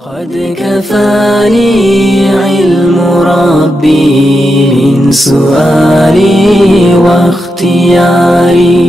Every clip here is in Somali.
قد كفاني علم ربي من سؤالي واختياري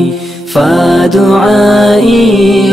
فدعائي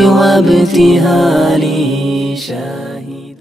وابتهالي شاهد.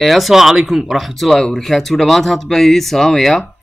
إيه، السلام عليكم ورحمة الله وبركاته. دمانت هاتبان يدي السلام يا.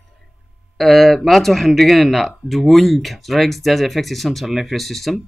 إيه، ما توحن رجعنا دوينك درجز داز افكت سنترال نيفيو سيستم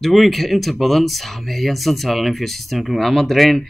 دوينك أنت بضن سامي يا سنترال نيفيو سيستم كم أما درين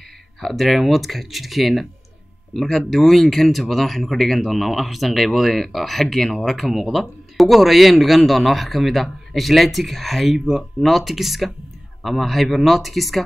dareenwadka jidhkeena. Marka dawooyinkan inta badan waxaynu ka dhigan doonaa afartan qeybood ee xaggeena hore ka muuqda ugu horeeyaynu dhigan doonaa waxaa ka mid ah angelytic hypnoticska ama hypnoticska.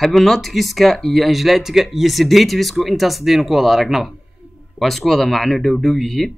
Hypnoticska iyo angelytica iyo sedativeska intaas haddaynu ku wada aragnaba. Waa isku wada macno dhow dhow yihiin.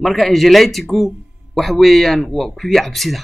Marka angelytigu waxa weeyaan waa kuwii cabsida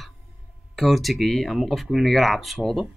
ka hortegayay ama qofku inuu yara cabsoodo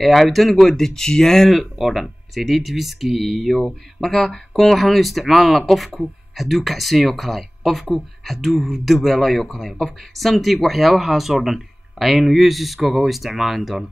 hypnotic waa dejiyaal oo dhan. Sedativeski iyo marka kuwan waxaanu isticmaalnaa qofku hadduu kacsanyo kalayo qofku hadduu hurdo beelayo kalayo qof something waxyaabahaas dhan ayaynu usiskooga u isticmaalin doona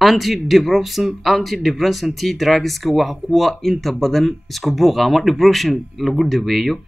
antidepressant antidepressant drugska waa kuwa inta badan isku buuqa ama depression lagu daweeyo.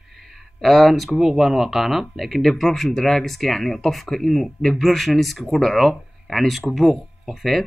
Isku buuq baan u aqaanaa laakiin depression drugska yani qofka inuu depressioniska ku dhaco yani isku buuq qofeed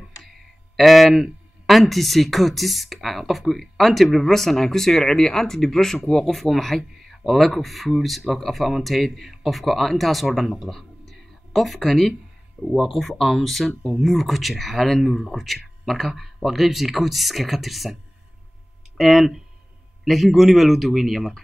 antipsychotis qofku antidepressant aan ku soo yarceliyo antidepression kuwa qofku maxay? Of foods of appetite qofka intaasoo dhan noqda. Qofkani waa qof aamusan oo muur ku jira xaalad muur ku jira. Marka waa qeyb psychotiska ka tirsan. Laakiin gooni baa loo daweynaya marka.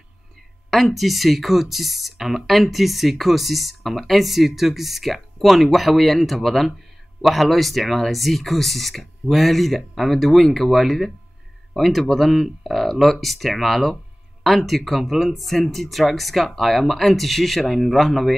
Antipsychotis ama antipsychosis ama ancytoxiska kuwani waxa weeyaan inta badan waxaa loo isticmaalaa psychosiska waalida ama dawooyinka waalida oo inta badan loo isticmaalo anticomplantant drugska ama antishisher aynu rahnabe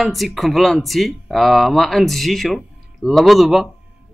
anticomplanty ama antishisher labaduba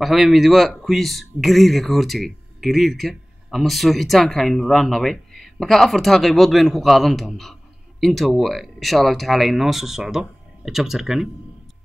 waxa weye mid waa kuwiis gariirka ka hortegay gariirka ama suuxitaanka aynu rahnabay marka afartaa qeybood baynu ku qaadan doonaa. Inta uu insha allahu tacaala inoo soo socdo chapterkani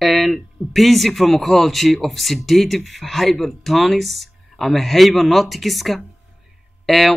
basic pharmacology of sedative hypertonics ama hypnoticska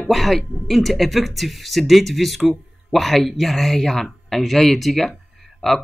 waxay inta effective sedativesku waxay yareeyaan anxietyga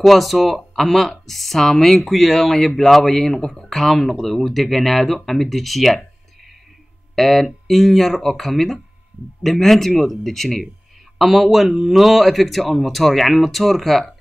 kuwaasoo ama saameyn ku yeelanaya bilaabaya inuu qofku kaam noqdo uu deganaado ama dejiyaan. In yar oo kamida dhammaantiin wada dejinayo. Ama waa no effect on motor yani motoorka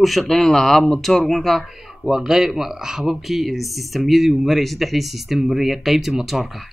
u shaqeyn lahaa motor markaa waa qeyb hababkii systemyadii uu marayay saddexdii system maraya qeybtii motoorka ah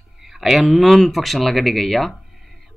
ayaa non function laga dhigayaa.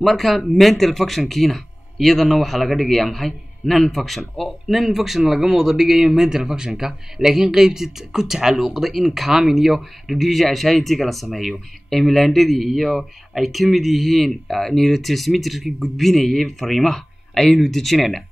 Marka mental functionkiina iyadana waxaa laga dhigayaa maxay? Non function oo non function lagama wada dhigayo mental functionka laakiin qeybtii ku tacalluqda in camin iyo reduction anxietyga la sameeyo ee milandadii iyo ay ka mid yihiin neurotransmitterki gudbinayay fariimaha ayaynu dejinaynaa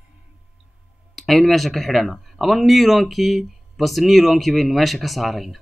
ayaynu meesha ka xidhanaa ama neuronkii bas neuronkii baynu meesha ka saaraynaa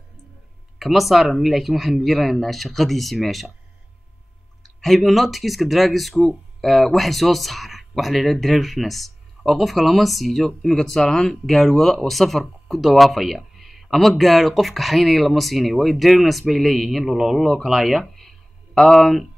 kama saarano laakiin waxaynu yaraynaa shaqadiisii meesha. Hypnoticska drugsku waxay soo saaraan. Waxa la yidhaha drowsiness. Oo qofka lama siiyo iminka tusaale ahaan gaari wada oo safar ku dawaafaya. Ama gaari qof kaxaynaya lama siinayo waayo drowsiness bay leeyihiin loloololoo kalaya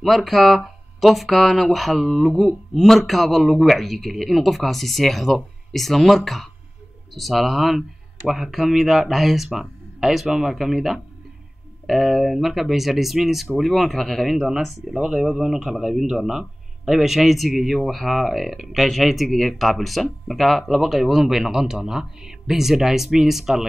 marka qofkaana waxaa lagu markaaba lagu wacyigeliya inuu qofkaasi seexdo isla markaa tusaale ahaan waxaa ka mid a diasban diasban baa ka mid a marka basadisminiska weliba waan kala qaybin doonaa. Laba qaybood baynu kala qaybin doonaa. Qayb ashanitiga iyo waxaa ashanitiga iyo qaabilsan. Marka laba qayboodun bay noqon doonaa. La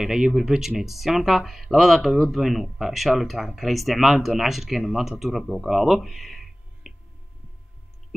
yidhaha iyo barbaginates marka labada qaybood baynu insha allahu tacala kala isticmaali doonaa cashirkeena maanta hadduu rabbi ogolaado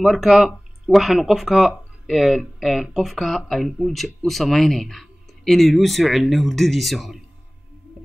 marka waxaanu qofka qofka aynu u sameyneynaa inaynu u soo celino hurdadiisa hore.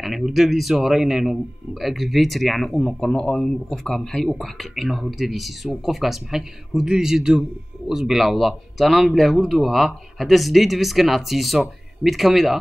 Yani hurdadiisa hore inaynu agrivator yani u noqono oo in qofka maxay u kakicino hurdadiisi si uu qofkaas maxay hurdadiisi doob u bilowda. Taanaan bilaa hurdu ahaa haddaa sedativiskan aad siiso mid ka mid ah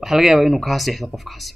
waxaa laga yaabaa inuu kaa seexdo qofkaasi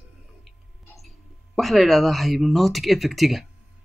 waxaa la yidhahdaa hypnotic effectiga.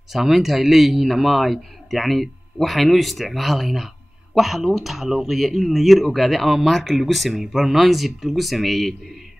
Saameynta ay leeyihiin ama ay yani waxaynu isticmaalaynaa waxaa lagu tacalluqiyaa in la yar ogaaday ama marka lagu sameeyey pronounced lagu sameeyey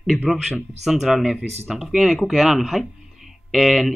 disruption of central nervous system. Qofka inay ku keenaan maxay?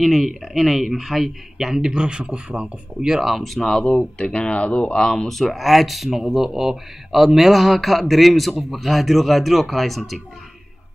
Inay inay maxay? Yani depression ku furaan qofka. Yar aamusnaado deganaado aamuso caajis noqdo oo aad meelaha ka dareemayso qofka qaadiro qaadiro kale haysanti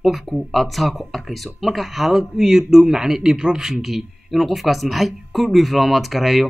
qofku aad saa ku arkayso. Marka xaalad u yar dhow macnay depressionkii inuu qofkaas maxay ku diflomaad gareeyo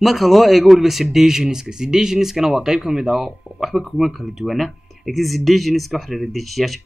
marka loo eego weliba sedationiska sedationiskana waa qeyb ka mid ah waxba kuma kala duwana. Laakiin sedationiska waxa la dejiyaasha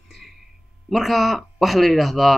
marka waxaa la yidhaahdaa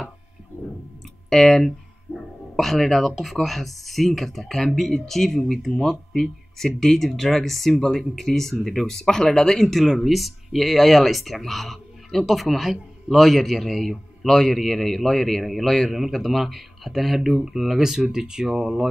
waxaa la yidhahdaa qofka waxaa siin kartaa can be achieving with multi sedative drugs simply increasing the dose. Waxaa la yidhahdaa intolerance ayaa la isticmaalaa in qofka maxay? Loo yaryareeyo loo yaryareeyo loo yaryareeyo loo yaryareeyo. Marka dambana haddana hadhow laga soo dejiyo loo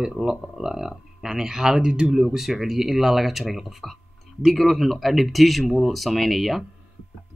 yani xaaladii dib loogu soo celiyay ilaa laga jarayo qofka. Haddii wuxuu adaptation buu sameynayaa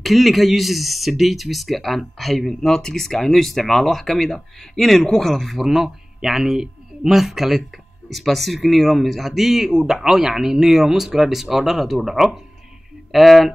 clinica uses sedativeska aan hypnoticska aynu isticmaalo wax ka mid ah. Inaynu ku kala furno yacni mathkaledka specific neuromus haddii uu dhaco yacni neuromuscular disorder hadduu dhaco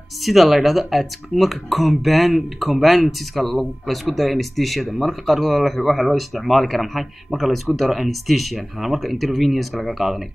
sida la yidhahdo at marka comban combanitiska laysku daro anestesiada marka qaarkood waxaa loo isticmaali karaa maxay? Marka laysku daro anesthesia marka intervenouska laga qaadanayo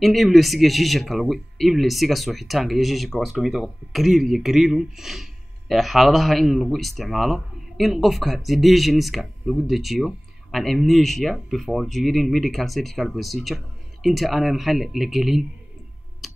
in iblesiga shiishirka lagu iblesiga suuxitaanka iyo shiishirka waa isku mid gariir iyo gariiru xaaladaha in lagu isticmaalo. In qofka sedationiska lagu dejiyo an amnesia before during medical surgical procedure. Inta aanan maxay la gelin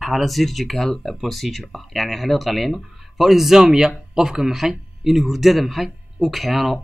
xaalad surgical procedure ah. Yani xaalad qaleeno for insomnia qofka maxay? Inuu hurdada maxay? U keeno.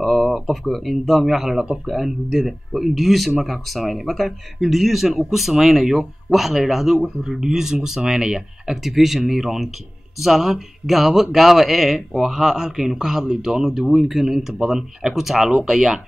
Oo qofka insomnia waxa la qofka aan hurdada oo inducer markaa ku sameynaya marka inducer uu ku sameynayo wax la yidhaahdo wuxuu reducing ku sameynaya activation neuronki tusaale ahaan gaabo gaaba ee oo halkaynu ka hadli doono dawooyinkeenu inta badan ay ku tacalluqayaan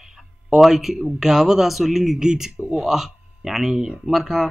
oo ay gaabadaasoo linga gate u ah. Yacni markaa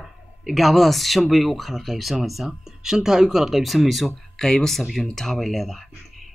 gaabadaas shan bay u kala qaybsamaysaa. Shantaa ay u kala qaybsamayso qaybo sabyunitaa bay leedahay.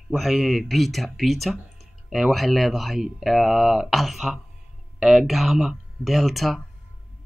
Waxay beta beta waxay leedahay alpha gama delta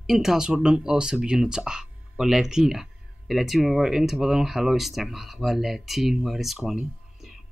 intaasoo dhan oo sabyunita ah oo latin ah. Latin inta badan waxaa loo isticmaala waa latin warisconi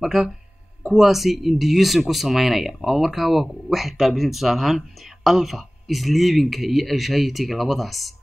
marka kuwaasi inducing ku sameynaya oo markaa waa waxay qaabilsan tusaale ahaan alpha sleepinka iyo anxietyga labadaas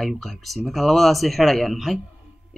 ayuu qaabilsay marka labadaasay xidhayaan maxay?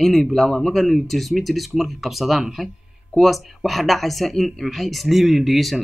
Inay bilaabaan. Marka neurotransmittersku markay qabsadaan maxay? Kuwaas waxaa dhacaysa in maxay? Sleeping inducation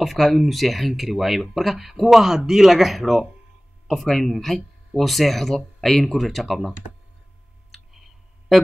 qofkaa inuu seexan kari waayaba marka kuwa haddii laga xidho qofka inuu maxay? Uu seexdo ayaynu ku rajo qabnaa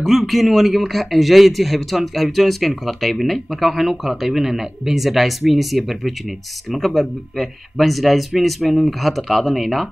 groupkeeni wanigi markaa anxiety hypotoniskaynu kala qaybinay. Marka waxaynu u kala qaybinaynaa benzodiazepines iyo barbiturates marka benzodiazepines baynu iminka hadda qaadanaynaa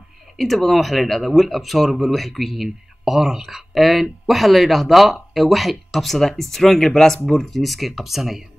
inta badan waxaa la yidhahdaa well absorbable waxay ku yihiin oralka. Waxaa la yidhaahdaa waxay qabsadaan strangle plus proteiniskay qabsanayaan.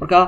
Marka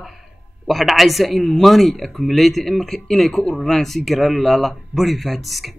waxaa dhacaysa in money accumulated marka inay ku ururaan si garaalalaala body fatiska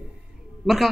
marka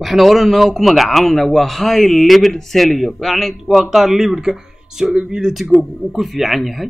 waxaan odhanaa ku magacaabnaa waa high libid celio yani waa qaar libidka solubilitygoogu uu ku fiican yahay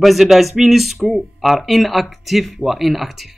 benzodiazepinesku are inactive waa inactive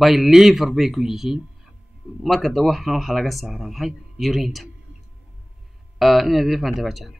by liver bay ku yihiin. Marka da waxna waxaa laga saaraa maxay? Urinta jecla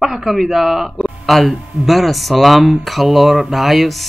waxaa ka mid ah albarasalam calorodios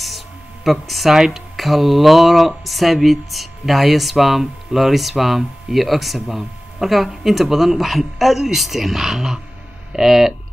boxide calorosabit diaspam lorisbam iyo oxabam marka inta badan waxaan aada u isticmaalnaa.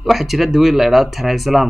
Waxaa jira dawey la idhahdo trislam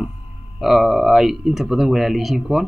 ay inta badan walaalayihiin kuwan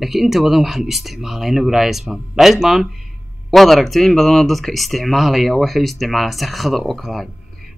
laakiin inta badan waxaan isticmaalnaa inagu diaspam waad aragtay in badanoo dadka isticmaalaya waxay isticmaalaan sarkada oo kalahay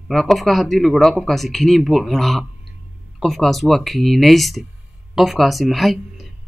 marka qofka haddii lagu dhaho qofkaasi kaniin buu cunaa. Qofkaas waa kaniinayste qofkaasi maxay?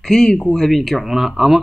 Kaniinkuu habeenkii cunaa ama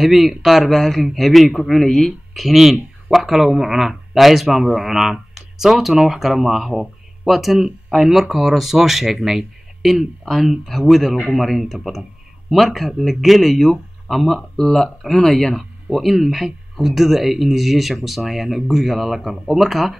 habeen qaar baa halkan habeen ku cunayay kaniin wax kale uma cunaan. Diasban bay cunaan. Sababtuna wax kale ma aho. Waa tan ayn marka hore soo sheegnay in aan hawada lagu marin badan marka la gelayo ama la cunayana waa in maxay hurdada ay initiation ku sameeyaan guriga lala galo. Oo markaa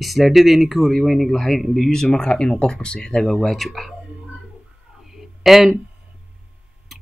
islaadhadeeni ka horey waynig lahayn indayuusu markaa inuu qofku seexda baa waajib ah.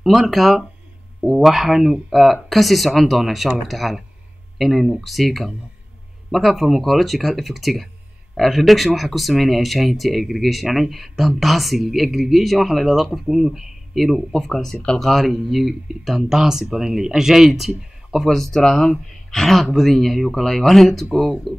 Markaa waxaanu ka sii socon doonaa insha allahu tacaala inaynu sii galno. Markaa pharmacological effectiga reduction waxaa ku sameynaya anxiety aggregation yani dandaasiga aggregation waxaa la yidhahdaa qofku inuu inuu qofkaasi qalqaali iyo dandaasi badan leeyahy anxiety qofkaas tiraahdan xanaaq badan yahay oo kale waana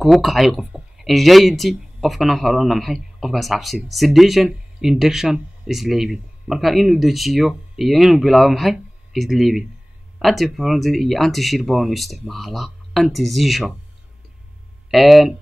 kugu kacay qofku. Anxiety qofkana waxa odhana maxay? Qofkaas cabsida. Sedation induction sleeping marka inuu dejiyo iyo inuu bilaabo maxay? Sleeping anticonvulsant iyo antishir baa inu isticmaalaa antizisho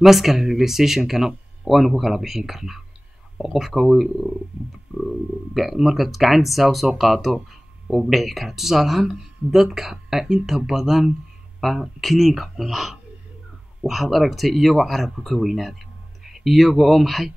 muscular relaxationkana waanu ku kala bixin karnaa. Oo qofka markaad gacantiisa u soo qaato uu dhici kara tusaale ahaan dadka inta badan kiniinka cunaa waxaad aragtay iyagoo carabku ka weynaaday iyagoo oo maxay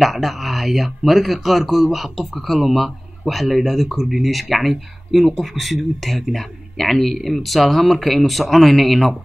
dhacdhacaya. Mararka qaarkood waxa qofka ka lumaa waxa la yidhahdo coordination. Yacni inuu qofku siduu u taagnaa. Yacni tusaale ahaan marka aynu soconayno inagu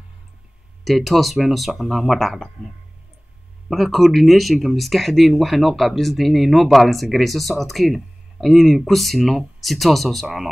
dee toos baynu soconnaa ma dhacdhacno marka coordinationka maskaxdeynu waxay noo qaabilsantahay inay noo baalansan garayso socodkeyna inaynu ku sinno si toosa u socono.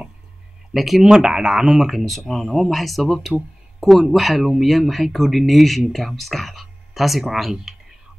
Laakiin ma dhacdhacno markaynu soconayno waa maxay sababtu? Kuwan waxay lumiyaan maxay coordinationka maskaxda? Taasay ku caahiyiin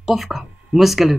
qofka muscular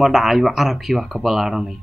ma dhacayo carabkii wax ka ballaaranaya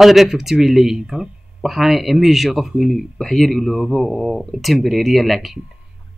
other effect bay leeyihiin kale waxaana meesha qofku inuu wax yar iloobo oo temporarya laakiin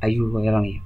ayuu yeelanaya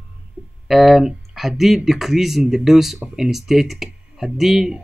haddii decreasing the dose of anesthetic haddii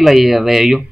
la yareeyo